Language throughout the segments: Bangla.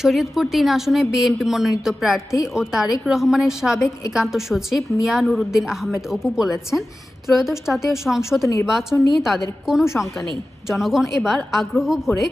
শরীয়তপুর তিন আসনে বিএনপি মনোনীত প্রার্থী ও তারেক রহমানের সাবেক একান্ত সচিব মিয়া নুরুদ্দিন আহমেদ অপু বলেছেন, ত্রয়োদশ জাতীয় সংসদ নির্বাচন নিয়ে তাদের কোনো শঙ্কা নেই। জনগণ এবার আগ্রহ ভরে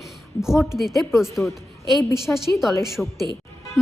ভোট দিতে প্রস্তুত। এই বিশ্বাসী দলের শক্তি।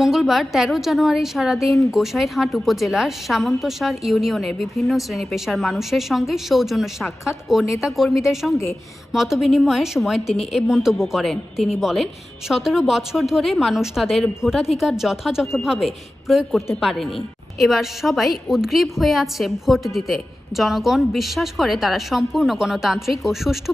মঙ্গলবার তেরো জানুয়ারি সারাদিন গোসাইরহাট উপজেলার সামন্তসার ইউনিয়নের বিভিন্ন শ্রেণি পেশার মানুষের সঙ্গে সৌজন্য সাক্ষাৎ ও নেতাকর্মীদের সঙ্গে মতবিনিময়ের সময় তিনি এ মন্তব্য করেন। তিনি বলেন, সতেরো বছর ধরে মানুষ তাদের ভোটাধিকার যথাযথভাবে প্রয়োগ করতে পারেনি। এবার সবাই উদ্গ্রীব হয়ে আছে ভোট দিতে। জনগণ বিশ্বাস করে তারা সম্পূর্ণ গণতান্ত্রিক ও সুষ্ঠু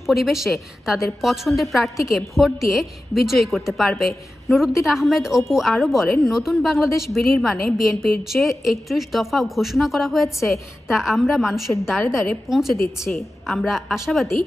পরিবেশে তাদের পছন্দের প্রার্থীকে ভোট দিয়ে বিজয়ী করতে পারবে। নুরুদ্দিন আহমেদ অপু আরও বলেন, নতুন বাংলাদেশ বিনির্মাণে বিএনপির যে একত্রিশ দফা ঘোষণা করা হয়েছে তা আমরা মানুষের দ্বারে দ্বারে পৌঁছে দিচ্ছি। আমরা আশাবাদী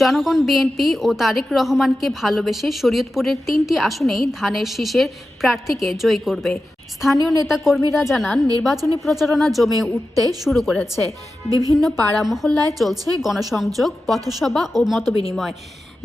জনগণ বিএনপি ও তারেক রহমানকে ভালোবেসে শরীয়তপুরের তিনটি আসনেই ধানের শীষের প্রার্থীকে জয়ী করবে। স্থানীয় নেতাকর্মীরা জানান, নির্বাচনী প্রচারণা জমে উঠতে শুরু করেছে। বিভিন্ন পাড়া মহল্লায় চলছে গণসংযোগ, পথসভা ও মতবিনিময়।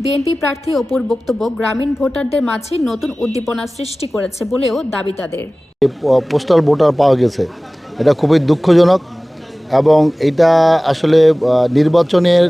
বিএনপি প্রার্থী অপুর বক্তব্য গ্রামীণ ভোটারদের মাঝে নতুন উদ্দীপনা সৃষ্টি করেছে বলেও দাবি তাদের। পোস্টাল ভোটার পাওয়া গেছে। এটা খুবই দুঃখজনক এবং এটা আসলে নির্বাচনের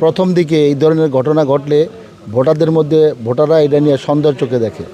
প্রথম দিকে এই ধরনের ঘটনা ঘটলে ভোটারদের মধ্যে, ভোটাররা এটা নিয়ে সন্দেহ চোখে দেখে।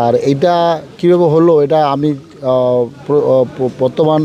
আর এইটা কীভাবে হলো, এটা আমি বর্তমান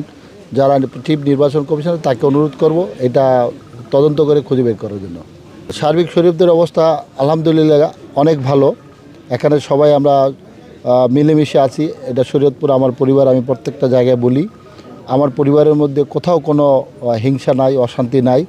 যারা চিফ নির্বাচন কমিশনার তাকে অনুরোধ করব এটা তদন্ত করে খুঁজে বের করার জন্য। সার্বিক শরীফদের অবস্থা আলহামদুলিল্লাহ অনেক ভালো। এখানে সবাই আমরা মিলেমিশে আছি। এটা শরীয়তপুর আমার পরিবার, আমি প্রত্যেকটা জায়গায় বলি। আমার পরিবারের মধ্যে কোথাও কোনো হিংসা নাই, অশান্তি নাই।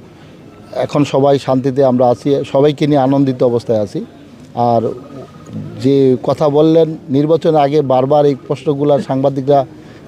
এখন সবাই শান্তিতে আমরা আছি, সবাইকে নিয়ে আনন্দিত অবস্থায় আছি। আর যে কথা বললেন, নির্বাচনের আগে বারবার এই প্রশ্নগুলো সাংবাদিকরা,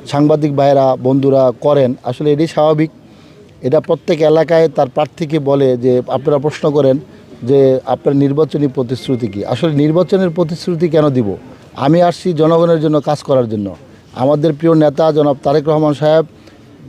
সাংবাদিক ভাইয়েরা, বন্ধুরা করেন, আসলে এটি স্বাভাবিক। এটা প্রত্যেক এলাকায় তার প্রার্থীকে বলে যে, আপনারা প্রশ্ন করেন যে, আপনার নির্বাচনী প্রতিশ্রুতি কী? আসলে নির্বাচনের প্রতিশ্রুতি কেন দিব? আমি আসছি জনগণের জন্য কাজ করার জন্য। আমাদের প্রিয় নেতা জনাব তারেক রহমান সাহেব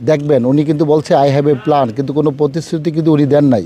দেখবেন, উনি কিন্তু বলছে আই হ্যাভ এ প্ল্যান কিন্তু কোনো প্রতিশ্রুতি কিন্তু উনি দেন নাই।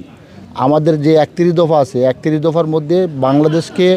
আমাদের যে একত্রিশ দফা আছে, একত্রিশ দফার মধ্যে বাংলাদেশকে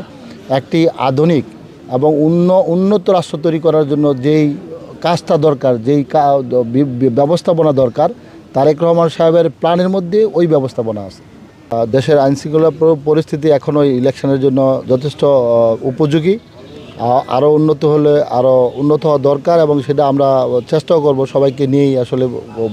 একটি আধুনিক এবং উন্ন, উন্নত রাষ্ট্র তৈরি করার জন্য যেই কাজটা দরকার, যেই ব্যবস্থাপনা দরকার, তারেক রহমান সাহেবের প্ল্যানের মধ্যে ওই ব্যবস্থাপনা আছে। দেশের আইনশৃঙ্খলা পরিস্থিতি এখনও ইলেকশনের জন্য যথেষ্ট উপযোগী। আরও উন্নত হলে আরও উন্নত হওয়া দরকার এবং সেটা আমরা চেষ্টাও করব। সবাইকে নিয়েই আসলে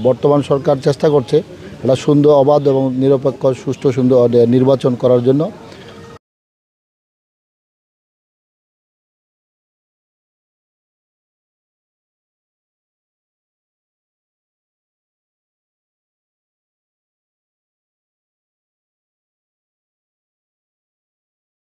বর্তমান সরকার চেষ্টা করছে। একটা সুন্দর, অবাধ এবং নিরপেক্ষ, সুষ্ঠু, সুন্দর নির্বাচন করার জন্য।